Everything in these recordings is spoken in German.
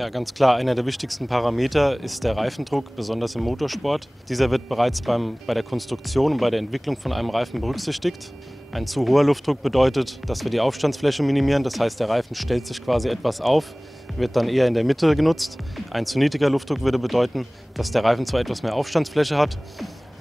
Ja, ganz klar, einer der wichtigsten Parameter ist der Reifendruck, besonders im Motorsport. Dieser wird bereits beim, bei der Konstruktion und bei der Entwicklung von einem Reifen berücksichtigt. Ein zu hoher Luftdruck bedeutet, dass wir die Aufstandsfläche minimieren. Das heißt, der Reifen stellt sich quasi etwas auf, wird dann eher in der Mitte genutzt. Ein zu niedriger Luftdruck würde bedeuten, dass der Reifen zwar etwas mehr Aufstandsfläche hat,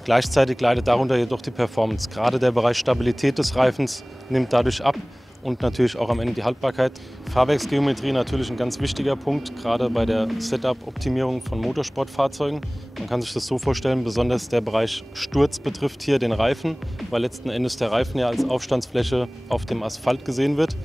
gleichzeitig leidet darunter jedoch die Performance. Gerade der Bereich Stabilität des Reifens nimmt dadurch ab und natürlich auch am Ende die Haltbarkeit. Fahrwerksgeometrie natürlich ein ganz wichtiger Punkt, gerade bei der Setup-Optimierung von Motorsportfahrzeugen. Man kann sich das so vorstellen, besonders der Bereich Sturz betrifft hier den Reifen, weil letzten Endes der Reifen ja als Aufstandsfläche auf dem Asphalt gesehen wird.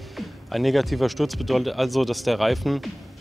Ein negativer Sturz bedeutet also, dass der Reifen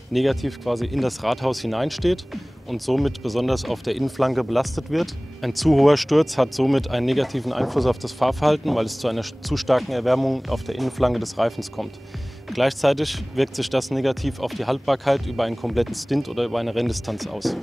negativ quasi in das Rathaus hineinsteht und somit besonders auf der Innenflanke belastet wird. Ein zu hoher Sturz hat somit einen negativen Einfluss auf das Fahrverhalten, weil es zu einer zu starken Erwärmung auf der Innenflanke des Reifens kommt. Gleichzeitig wirkt sich das negativ auf die Haltbarkeit über einen kompletten Stint oder über eine Renndistanz aus.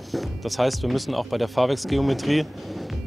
Das heißt, wir müssen auch bei der Fahrwerksgeometrie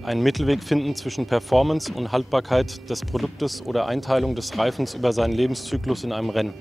einen Mittelweg finden zwischen Performance und Haltbarkeit des Produktes oder Einteilung des Reifens über seinen Lebenszyklus in einem Rennen.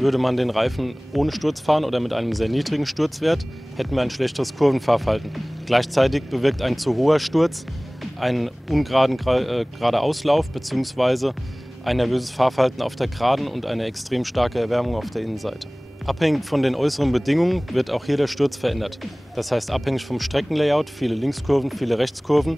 Würde man den Reifen ohne Sturz fahren oder mit einem sehr niedrigen Sturzwert, hätten wir ein schlechteres Kurvenfahrverhalten. Gleichzeitig bewirkt ein zu hoher Sturz einen ungeraden äh, Auslauf bzw. ein nervöses Fahrverhalten auf der Geraden und eine extrem starke Erwärmung auf der Innenseite. Abhängig von den äußeren Bedingungen wird auch hier der Sturz verändert. Das heißt, abhängig vom Streckenlayout, viele Linkskurven, viele Rechtskurven,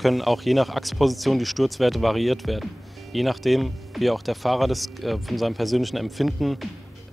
können auch je nach Achsposition die Sturzwerte variiert werden je nachdem, wie auch der Fahrer das äh, von seinem persönlichen Empfinden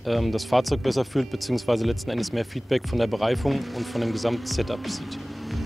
ähm, das Fahrzeug besser fühlt, beziehungsweise letzten Endes mehr Feedback von der Bereifung und von dem gesamten Setup sieht.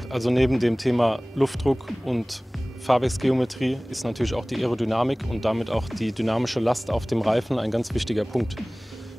Also neben dem Thema Luftdruck und Fahrwerksgeometrie ist natürlich auch die Aerodynamik und damit auch die dynamische Last auf dem Reifen ein ganz wichtiger Punkt.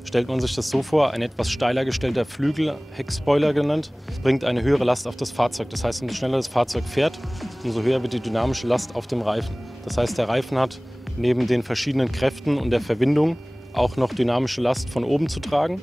Stellt man sich das so vor, ein etwas steiler gestellter Flügel, Heckspoiler genannt, bringt eine höhere Last auf das Fahrzeug. Das heißt, umso schneller das Fahrzeug fährt, umso höher wird die dynamische Last auf dem Reifen. Das heißt, der Reifen hat neben den verschiedenen Kräften und der Verbindung auch noch dynamische Last von oben zu tragen.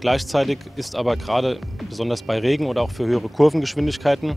Gleichzeitig ist aber gerade besonders bei Regen oder auch für höhere Kurvengeschwindigkeiten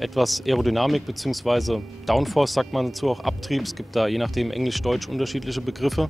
etwas Aerodynamik bzw. Downforce sagt man dazu auch Abtrieb. Es gibt da je nachdem Englisch-Deutsch unterschiedliche Begriffe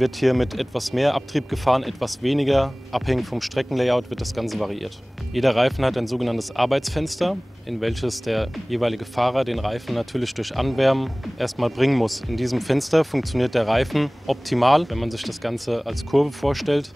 wird hier mit etwas mehr Abtrieb gefahren, etwas weniger. Abhängig vom Streckenlayout wird das Ganze variiert. Jeder Reifen hat ein sogenanntes Arbeitsfenster, in welches der jeweilige Fahrer den Reifen natürlich durch Anwärmen erstmal bringen muss. In diesem Fenster funktioniert der Reifen optimal. Wenn man sich das Ganze als Kurve vorstellt,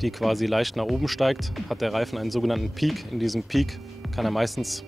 die quasi leicht nach oben steigt, hat der Reifen einen sogenannten Peak. In diesem Peak kann er meistens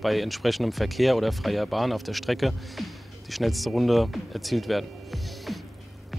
bei entsprechendem Verkehr oder freier Bahn auf der Strecke die schnellste Runde erzielt werden.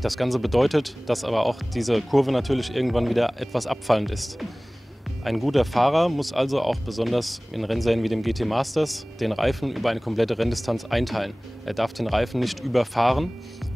Das Ganze bedeutet, dass aber auch diese Kurve natürlich irgendwann wieder etwas abfallend ist. Ein guter Fahrer muss also auch besonders in Rennserien wie dem GT Masters den Reifen über eine komplette Renndistanz einteilen. Er darf den Reifen nicht überfahren,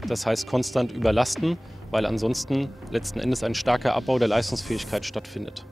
das heißt konstant überlasten, weil ansonsten letzten Endes ein starker Abbau der Leistungsfähigkeit stattfindet.